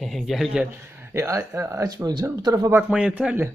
gel gel. E, a- açma canım. Bu tarafa bakma yeterli.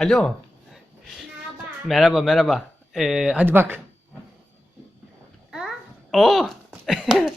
Alo. Merhaba. Merhaba merhaba. Ee, hadi bak. Aa, Oh!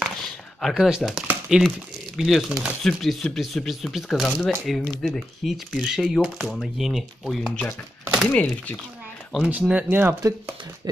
Arkadaşlar Elif e, biliyorsunuz sürpriz sürpriz sürpriz sürpriz kazandı ve evimizde de hiçbir şey yoktu ona yeni oyuncak. Değil mi Elifcik? Onun için ne, ne yaptık? Ee,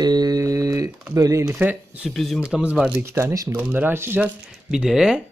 böyle Elif'e sürpriz yumurtamız vardı iki tane. Şimdi onları açacağız. Bir de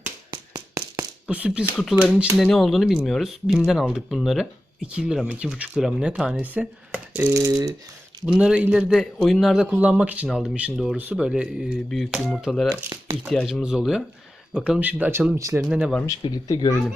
bu sürpriz kutuların içinde ne olduğunu bilmiyoruz. Bim'den aldık bunları. 2 lira mı 2,5 lira mı ne tanesi. Ee, bunları ileride oyunlarda kullanmak için aldım işin doğrusu. Böyle e, büyük yumurtalara ihtiyacımız oluyor. Bakalım şimdi açalım içlerinde ne varmış birlikte görelim.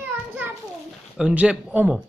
Önce o mu?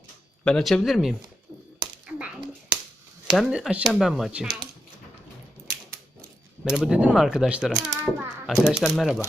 Ben açabilir miyim? Sen mi açacaksın ben mi açayım? Merhaba dedin mi arkadaşlara? Merhaba. Arkadaşlar merhaba.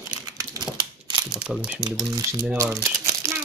Bakalım şimdi bunun içinde ne varmış. Ben.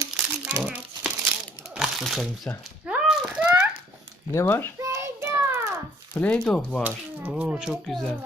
Ben O- açayım. Aç bakalım sen. Ne var? Play-Doh var. Oo çok güzel.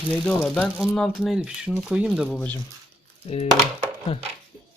Play-Doh var. Ben onun altına Elif şunu koyayım da babacığım. Ee, heh.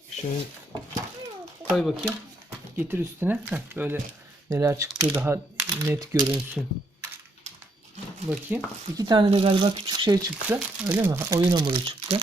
Şöyle koy bakayım. Getir üstüne. Heh, böyle neler çıktığı daha net görünsün. Bakayım. İki tane de galiba küçük şey çıktı. Öyle mi? Oyun hamuru çıktı.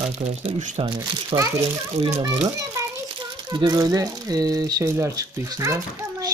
Arkadaşlar üç tane. Üç farklı renk oyun hamuru. Bir de böyle e, şeyler çıktı içinden.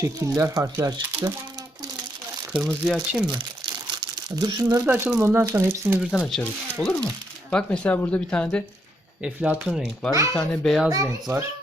Şekiller, harfler çıktı. Kırmızıyı açayım mı? Dur şunları da açalım ondan sonra hepsini birden açarız. Olur mu? Bak mesela burada bir tane de eflatun renk var. Bir tane beyaz renk var.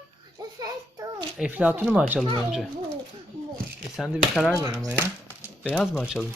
Eflatunu mu açalım önce? E sen de bir karar ver ama ya. Beyaz mı açalım?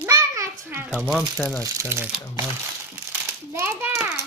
Ben açarım. Tamam sen aç sen aç. Aman. Dede.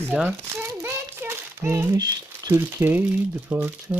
Bir daha. Şimdi çıktı. Neymiş? Türkiye Deportivo.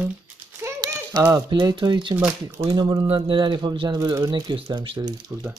Şimdi Aa Playtoy için bak oyun hamurunda neler yapabileceğini böyle örnek göstermişler Elif burada.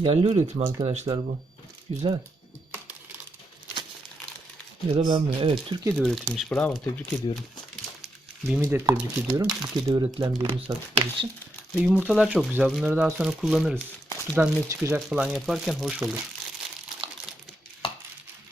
Yerli üretim arkadaşlar bu. Güzel. Ya da ben mi? Evet Türkiye'de üretilmiş. Bravo tebrik ediyorum. BİM'i de tebrik ediyorum. Türkiye'de üretilen bir ürün sattıkları için. Ve yumurtalar çok güzel. Bunları daha sonra kullanırız. Kutudan ne çıkacak falan yaparken hoş olur.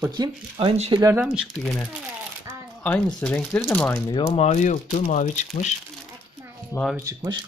Bakayım. Aynı şeylerden mi çıktı gene? Evet. Anne. Aynısı. Renkleri de mi aynı? Yo mavi yoktu. Mavi çıkmış. Mavi. Mavi çıkmış.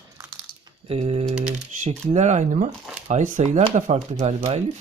Ee, şekiller aynı mı? Hayır sayılar da farklı galiba Elif.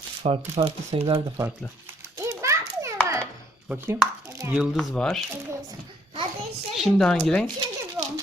Farklı farklı sayılar da farklı. İyi bak ne var. Bakayım. Evet. Yıldız var. Evet. Hadi şimdi, Şimdi hangi renk? Şimdi bu.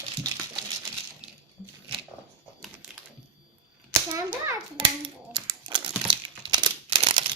Sen de aç ben bu.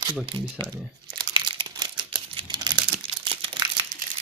Dur bakayım bir saniye.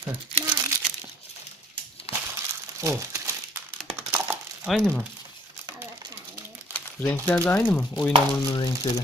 Ben. Oh. Aynı mı? Renkler de aynı mı? Oyun hamurunun renkleri.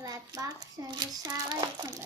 Evet bak şimdi sağa yapamadım.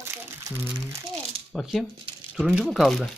Hmm. Değil. Bakayım. Turuncu mu kaldı?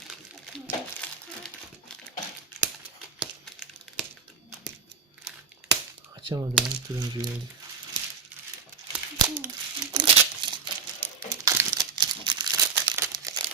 Açamadım turuncuyu.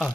Al.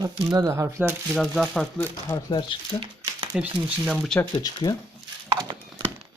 Bak bunda da harfler biraz daha farklı harfler çıktı. Hepsinin içinden bıçak da çıkıyor.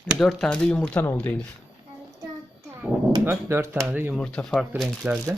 Ve dört tane de yumurtan oldu Elif. Bak dört tane de yumurta farklı renklerde.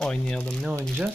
oynayalım. Ne oynayacağız?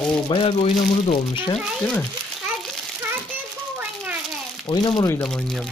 Oo bayağı bir oyun hamuru da olmuş ya. Değil mi? Hadi, hadi oynayalım. Oyun hamuruyla mı oynayalım?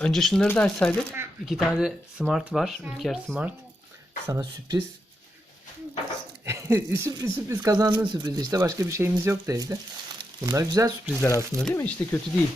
Önce şunları da açsaydık. İki tane de Smart var. Ülker Smart. Sana sürpriz. sürpriz sürpriz kazandın sürpriz. İşte başka bir şeyimiz yoktu evde. Bunlar güzel sürprizler aslında değil mi? İşte kötü değil.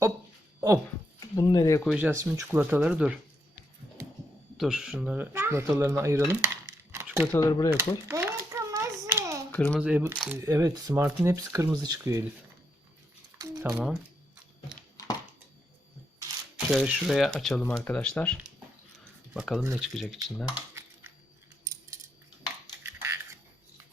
Hop hop. Bunu nereye koyacağız şimdi çikolataları dur. Dur şunları çikolatalarını ayıralım. Çikolataları buraya koy. Benim kırmızı. Kırmızı e- evet Smart'ın hepsi kırmızı çıkıyor Elif. Tamam. Şöyle şuraya açalım arkadaşlar. Bakalım ne çıkacak içinden.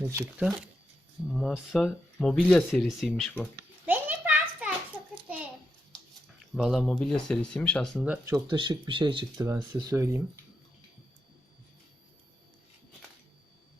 Ne çıktı? Masa mobilya serisiymiş bu. Beni pasta çıktı. Valla mobilya serisiymiş. Aslında çok da şık bir şey çıktı ben size söyleyeyim.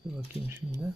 Bir bakayım şimdi.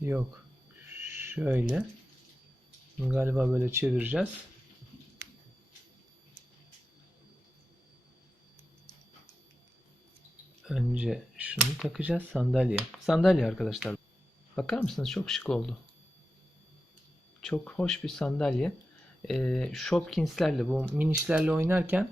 Yok. Şöyle. Bunu galiba böyle çevireceğiz. Önce şunu takacağız. Sandalye. Sandalye arkadaşlar. Bakar mısınız? Çok şık oldu. Çok hoş bir sandalye. Ee, Shopkins'lerle bu minişlerle oynarken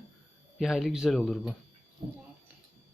bir hayli güzel olur bu.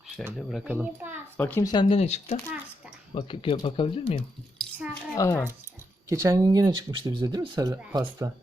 Şöyle bırakalım. Bakayım sende ne çıktı? Pasta. Bak bakabilir miyim? Sarı Aa. pasta. Geçen gün yine çıkmıştı bize değil mi sarı pasta?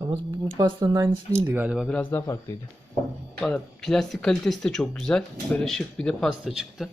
Ama bu pastanın aynısı değildi galiba. Biraz daha farklıydı. Valla plastik kalitesi de çok güzel. Böyle şık bir de pasta çıktı.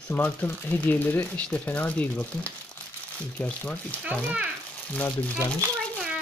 Smart'ın hediyeleri işte fena değil bakın. İlker Smart iki tane. Bunlar da güzelmiş.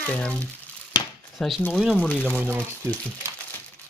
Beğendim. Sen şimdi oyun hamuruyla mı oynamak istiyorsun?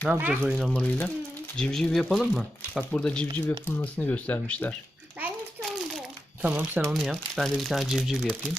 Ne yapacağız oyun hamuruyla? Civciv yapalım mı? Bak burada civciv yapılmasını göstermişler. Ben istiyorum bu. Tamam sen onu yap. Ben de bir tane civciv yapayım.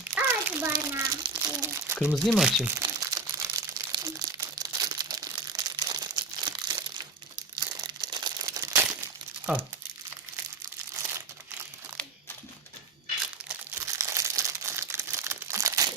Kırmızıyı mı açayım? Al.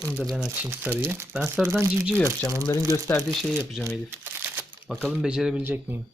Onu da ben açayım sarıyı. Ben sarıdan civciv yapacağım. Onların gösterdiği şeyi yapacağım Elif. Bakalım becerebilecek miyim?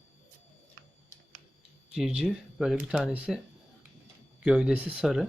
Civciv böyle bir tanesi gövdesi sarı.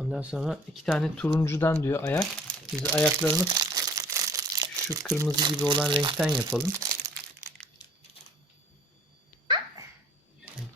Ondan sonra iki tane turuncudan diyor ayak. Biz ayaklarını şu kırmızı gibi olan renkten yapalım.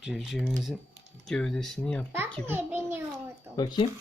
Civcivimizin gövdesini yaptık Bak gibi. ne beni oldu. Bakayım.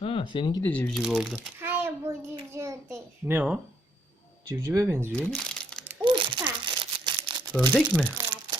Ha, seninki de civciv oldu. Hayır bu cücü değil. Ne o? Civcive benziyor değil mi? Usta. Ördek mi?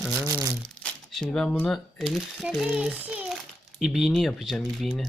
Ha. Şimdi ben buna Elif e, yeşil. ibiğini yapacağım ibiğini.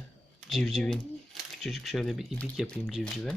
Civcivin. Küçücük şöyle bir ibik yapayım civcive.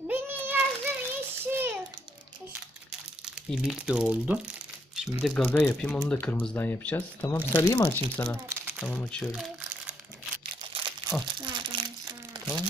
Beni yazdı yeşil. İbik de oldu. Şimdi de gaga yapayım. Onu da kırmızıdan yapacağız. Tamam sarıyı mı açayım sana? Tamam açıyorum. Al. Tamam.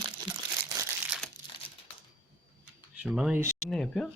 Şimdi bana yeşil ne yapıyor?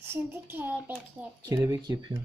Şimdi kelebek yapıyor. Kelebek yapıyor.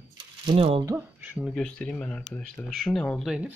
Bu ne oldu? Şunu göstereyim ben arkadaşlara. Şu ne oldu Elif?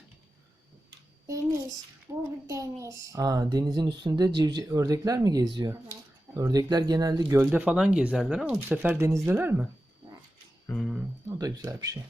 Deniz. Bu bir deniz. Aa denizin üstünde civciv ördekler mi geziyor? Evet. Ördekler genelde gölde falan gezerler ama bu sefer denizdeler mi? Hmm, o da güzel bir şey.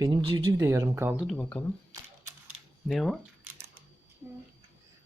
Benim civciv de yarım kaldı. Dur bakalım. Ne o?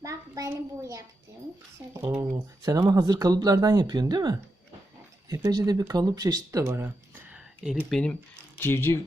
Bak beni bu yaptım. Şimdi Oo, sen ama hazır kalıplardan yapıyorsun değil mi? Epeyce de bir kalıp çeşidi de var ha. Elif benim civciv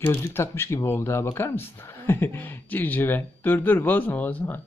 gözlük takmış gibi oldu ha bakar mısın? Civcive. Dur dur bozma bozma.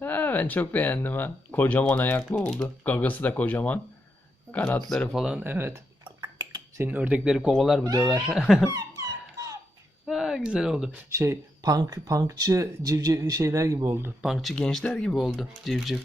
Ha, ben çok beğendim ha. Kocaman ayaklı oldu. Gagası da kocaman. Kanatları falan evet. Senin ördekleri kovalar mı döver? ha, güzel oldu. Şey punk punkçı civciv şeyler gibi oldu. Punkçı gençler gibi oldu civciv.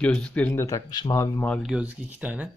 Gözlüklerini de takmış. Mavi mavi gözlük iki tane.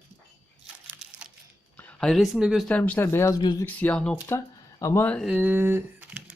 Hayır resimde göstermişler beyaz gözlük siyah nokta ama e,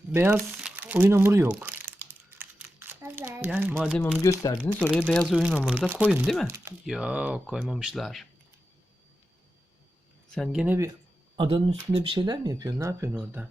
beyaz oyun hamuru yok. evet. Yani madem onu gösterdiniz oraya beyaz oyun hamuru da koyun değil mi? Yok koymamışlar. Sen gene bir adanın üstünde bir şeyler mi yapıyorsun? Ne yapıyorsun orada?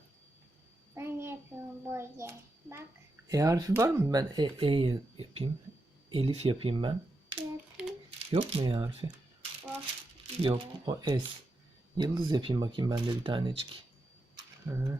Ben yapıyorum böyle. Bak. E harfi var mı? Ben E, e yapayım. Elif yapayım ben. Yapayım. Yok mu E harfi? Oh. Yok o S. Yıldız yapayım bakayım ben de bir tanecik. Hı.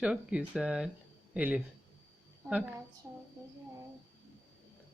Çok güzel. Elif. Bak. Evet çok güzel.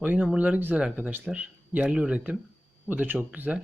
Oyun hamurları güzel arkadaşlar. Yerli üretim. Bu da çok güzel.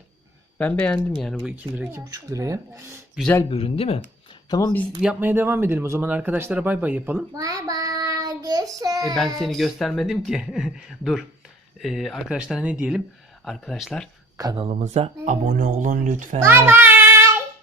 Ben beğendim yani bu 2 lira 2,5 liraya. Güzel bir ürün değil mi? Tamam biz yapmaya devam edelim o zaman arkadaşlara bay bay yapalım. Bay bay. Görüşürüz. E ben seni göstermedim ki. Dur. E, arkadaşlara ne diyelim? Arkadaşlar kanalımıza abone olun lütfen. Bay bay.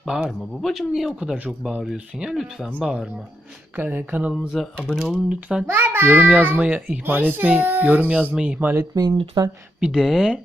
Bağırma babacığım niye o kadar çok bağırıyorsun ya lütfen bağırma. Ka- Kanalımıza abone olun lütfen. Yorum yazmayı ihmal etmeyin. Yorum yazmayı ihmal etmeyin lütfen. Bir de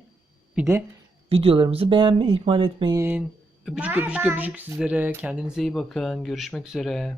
bir de Videolarımızı beğenmeyi ihmal etmeyin. Öpücük öpücük öpücük sizlere. Kendinize iyi bakın. Görüşmek üzere.